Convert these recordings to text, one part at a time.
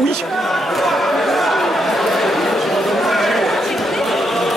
Vas-y.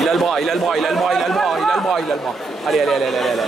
Il a le bras, il a le bras, il a le bras, il a le bras, il a le bras, il a le bras. Allez, allez, allez, allez, allez.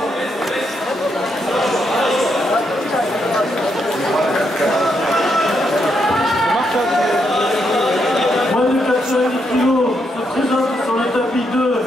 Moins de 90 kilos se présente sur le tapis 2.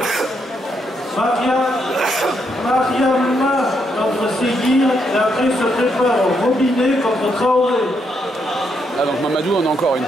Maria, Mariama contre Seguir et après se prépare Robinet contre Traoré. Ah, donc Mamadou en a encore une.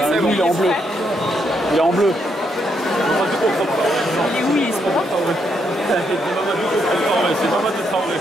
Mamadou, il est en bleu. Il est en bleu. Il est où il est propre C'est pas mal de Traoré.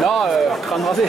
Non, euh, crâne rasé.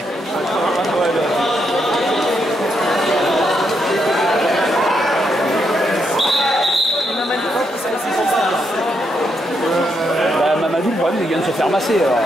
Bah, Mamadou, le problème, il vient de se faire masser. alors.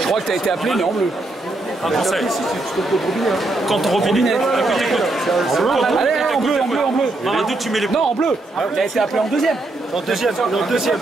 Je crois que tu as été appelé, mais en bleu. Un conseil. Quand on robinet, écoute, écoute. Allez, en bleu, en bleu, en bleu. Tu mets les Non, en bleu. Il a été appelé en deuxième. En deuxième, en deuxième.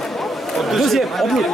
Deuxième, en bleu.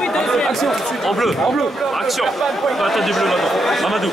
Action. En bleu. En bleu. Action. Ah, t'as du bleu là-dedans. Mamadou.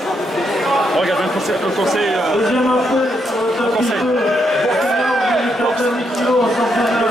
Regarde, un conseil. Un conseil euh, Deuxième après sur le tapis 2. Burkina, moins de 90 kilos en championnat.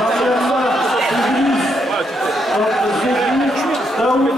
Mariama, Idriss contre Seguir, Daoud,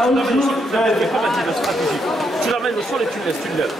Aoudou, Fred. fais pas maintenant la stratégie. Tu l'amènes au sol et tu le laisses, tu le lèves.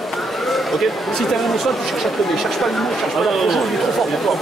Ok Si tu amènes au sol, tu cherches à te lever. Cherche pas le mot, cherche Ah pas non, le non. il est trop fort pour toi.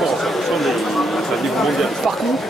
Par contre,